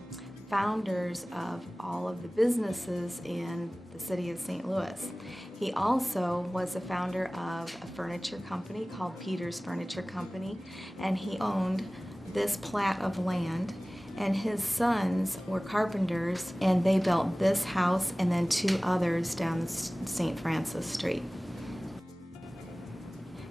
founders of all of the businesses in the city of St. Louis. He also was the founder of a furniture company called Peters Furniture Company, and he owned this plat of land. And his sons were carpenters, and they built this house and then two others down St. Francis Street.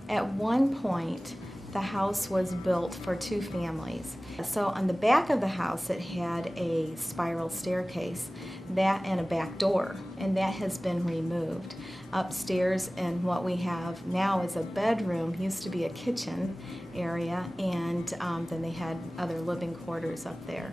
At one point, the house was built for two families. So on the back of the house, it had a spiral staircase, that and a back door, and that has been removed. Upstairs, and what we have now is a bedroom, used to be a kitchen area, and um, then they had other living quarters up there.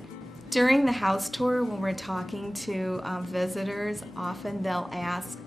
During the house tour, when we're talking to um, visitors, often they'll ask,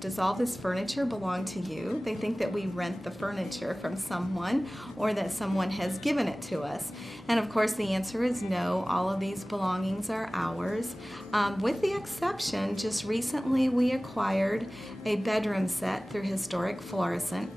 does all this furniture belong to you? They think that we rent the furniture from someone or that someone has given it to us. And of course, the answer is no. All of these belongings are ours. Um, with the exception, just recently we acquired a bedroom set through Historic Florissant.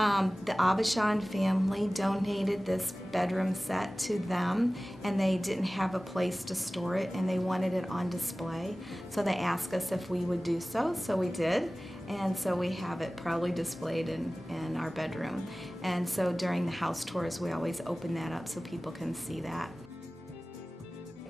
Um, the Abishan family donated this bedroom set to them and they didn't have a place to store it and they wanted it on display. So they asked us if we would do so, so we did. And so we have it proudly displayed in, in our bedroom. And so during the house tours, we always open that up so people can see that.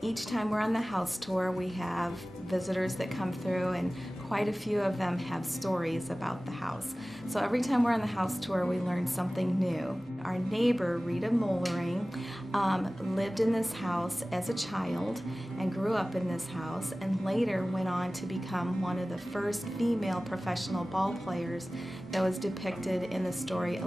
Each time we're on the house tour, we have visitors that come through and quite a few of them have stories about the house. So every time we're on the house tour, we learn something new. Our neighbor, Rita Mollering, um, lived in this house as a child and grew up in this house and later went on to become one of the first female professional ball players that was depicted in the story A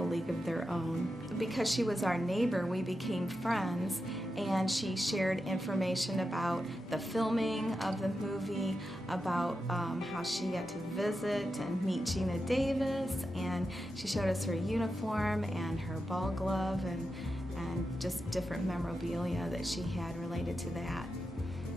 League of Their Own. Because she was our neighbor, we became friends and she shared information about the filming of the movie, about um, how she got to visit and meet Geena Davis, and she showed us her uniform and her ball glove and, and just different memorabilia that she had related to that.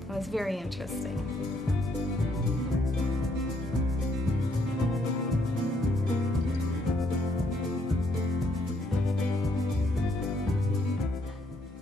It was very interesting.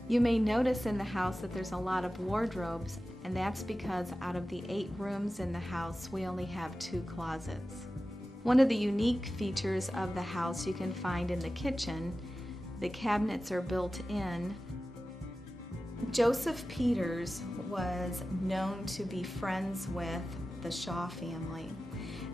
You may notice in the house that there's a lot of wardrobes, and that's because out of the eight rooms in the house, we only have two closets. One of the unique features of the house you can find in the kitchen, the cabinets are built in. Joseph Peters was known to be friends with the Shaw family,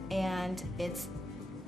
and it's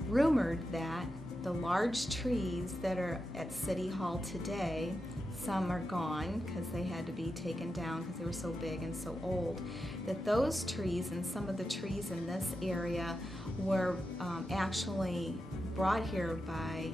rumored that the large trees that are at City Hall today some are gone because they had to be taken down because they were so big and so old. That those trees and some of the trees in this area were um, actually brought here by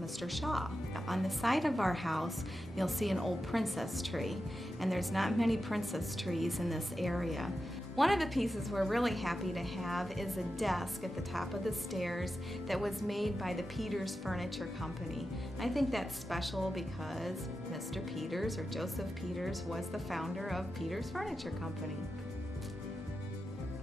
Mr. Shaw. On the side of our house, you'll see an old princess tree, and there's not many princess trees in this area. One of the pieces we're really happy to have is a desk at the top of the stairs that was made by the Peters Furniture Company. I think that's special because Mr. Peters or Joseph Peters was the founder of Peters Furniture Company.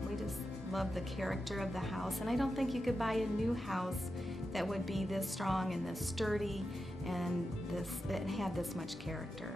We just love the character of the house and I don't think you could buy a new house that would be this strong and this sturdy and this that had this much character.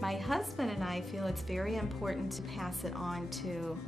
My husband and I feel it's very important to pass it on to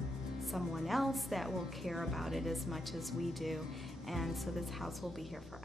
someone else that will care about it as much as we do, and so this house will be here forever.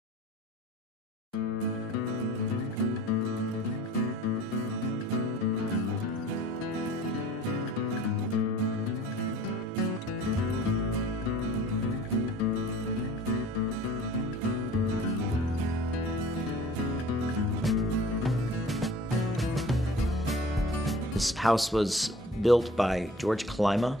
This house was built by George Kalima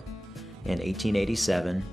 in 1887,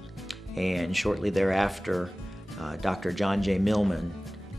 and shortly thereafter, uh, Dr. John J. Millman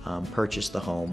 um, purchased the home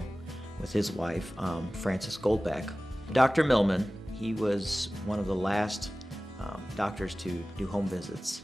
with his wife, um, Frances Goldbeck. Dr. Millman, he was one of the last um, doctors to do home visits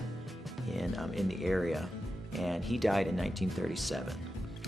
in, um, in the area, and he died in 1937.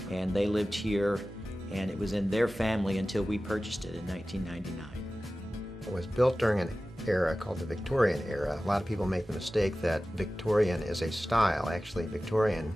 And they lived here, and it was in their family until we purchased it in 1999. Was built during an era called the Victorian era. A lot of people make the mistake that Victorian is a style. Actually, Victorian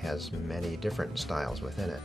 has many different styles within it.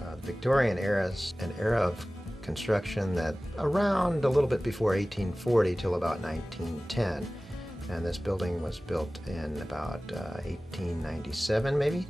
Uh, Victorian era is an era of construction that around a little bit before 1840 till about 1910. And this building was built in about uh, 1897 maybe.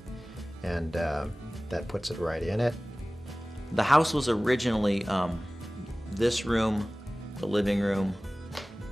And uh, that puts it right in it. The house was originally um, this room, the living room,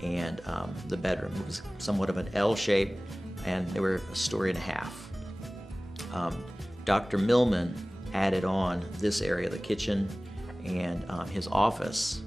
and um, the bedroom. It was somewhat of an L shape, and they were a story and a half. Um, Dr. Millman added on this area, the kitchen, and um, his office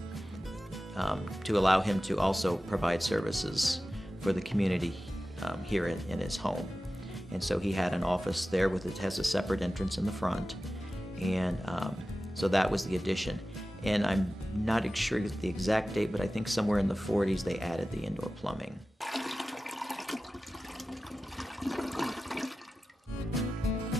um, to allow him to also provide services for the community um, here in, in his home. And so he had an office there with it has a separate entrance in the front, and um, so that was the addition. And I'm not sure the exact date, but I think somewhere in the 40s they added the indoor plumbing.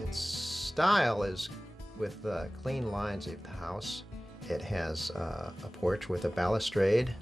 Its style is with uh, clean lines of the house. It has uh, a porch with a balustrade,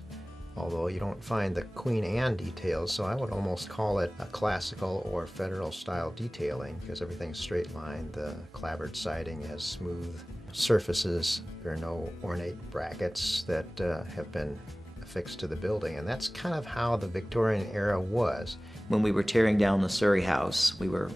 although you don't find the Queen Anne details, so I would almost call it a classical or federal style detailing because everything's straight line. The clapboard siding has smooth surfaces. There are no ornate brackets that uh, have been affixed to the building, and that's kind of how the Victorian era was. When we were tearing down the Surrey house, we were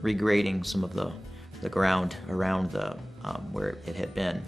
regrading some of the, the ground around the um, where it had been.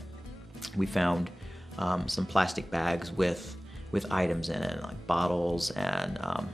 We found um, some plastic bags with with items in it, like bottles and um,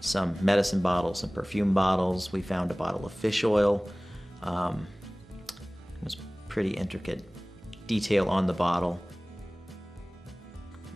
some medicine bottles, some perfume bottles. We found a bottle of fish oil. Um, it was pretty intricate detail on the bottle.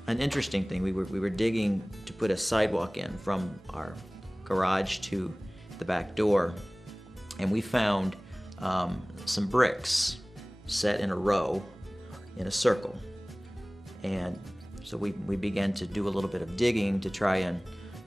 An interesting thing, we were, we were digging to put a sidewalk in from our garage to the back door, and we found um, some bricks set in a row in a circle. And so we, we began to do a little bit of digging to try and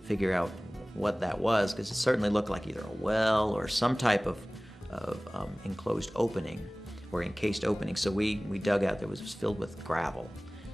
figure out what that was, because it certainly looked like either a well or some type of, of um, enclosed opening or encased opening. So we, we dug out, there was, filled with gravel.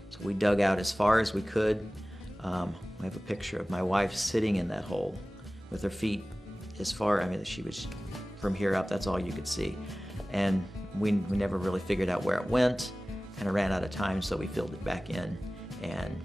So we dug out as far as we could. Um, I have a picture of my wife sitting in that hole with her feet as far, I mean, she was from here up, that's all you could see. And we, we never really figured out where it went, and it ran out of time, so we filled it back in and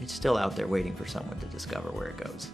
it's still out there waiting for someone to discover where it goes.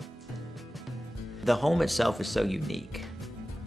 The home itself is so unique.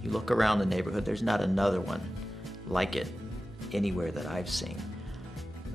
You look around the neighborhood, there's not another one like it anywhere that I've seen.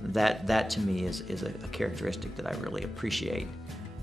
That, that to me is, is a, a characteristic that I really appreciate.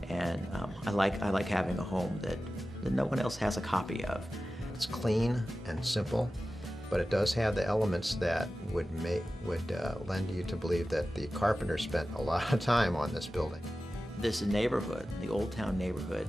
And um, I, like, I like having a home that, that no one else has a copy of. It's clean and simple, but it does have the elements that would make would uh, lend you to believe that the carpenter spent a lot of time on this building. This neighborhood, the Old Town neighborhood,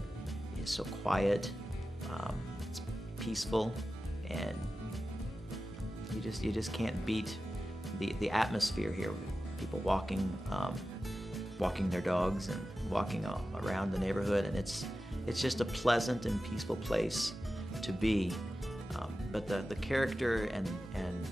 is so quiet, um, it's peaceful, and you just you just can't beat the the atmosphere here. People walking um, walking their dogs and walking around the neighborhood, and it's it's just a pleasant and peaceful place to be. Um, but the, the character and, and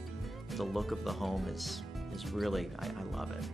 the look of the home is, is really, I, I love it.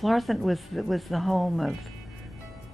Florissant was was the home of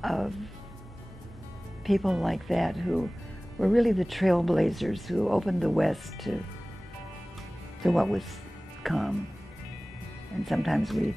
of people like that who were really the trailblazers who opened the West to to what was come. And sometimes we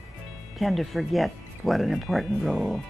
tend to forget what an important role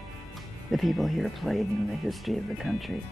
the people here played in the history of the country.